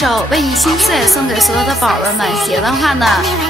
首为你心碎，送给所有的宝贝们。喜欢的话呢，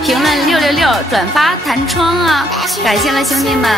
评论六六六，转发弹窗啊！感谢了兄弟们。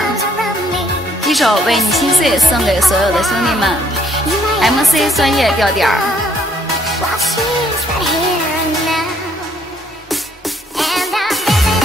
一首为你心碎，送给所有的兄弟们。MC 专业调调。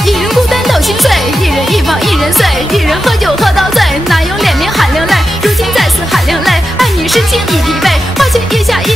一人孤单到心碎，一人一方一人碎，一人喝酒喝到醉，哪有脸面含流泪？如今再次含流泪，爱你身心已疲惫，花前月下一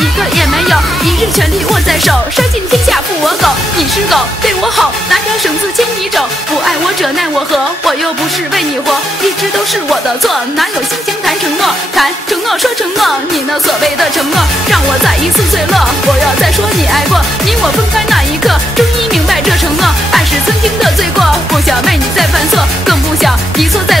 一个也没有，一日权力握在手，杀尽天下负我狗，你是狗对我吼，拿条绳子牵你走，不爱我者奈我何？我又不是为你活，一直都是我的错，哪有心情谈承诺？谈承诺说承诺，你那所谓的承诺，让我再一次坠落。我要再说你爱过，你我分开那一刻，终于明白这承诺，爱是曾经的罪过，不想为你再犯错，更不想一错再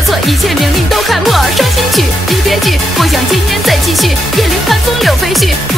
错，一切名利都看破。伤心曲，离别曲，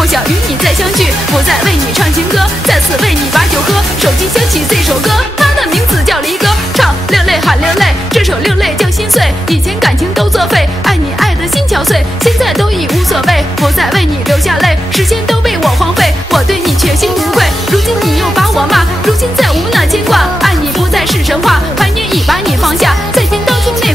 不想与你再相聚，不再为你唱情歌，再次为你把酒喝。手机响起这首歌，它的名字叫离歌，唱流泪喊流泪，这首流泪叫心碎，以前感情都作废，爱你爱的心憔悴，现在都已无所谓，不再为你流下泪，时间都被我荒废，我对你全心无愧。如今你又把我骂，如今再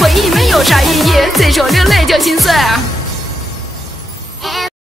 回忆没有啥意义，随手流泪就心碎。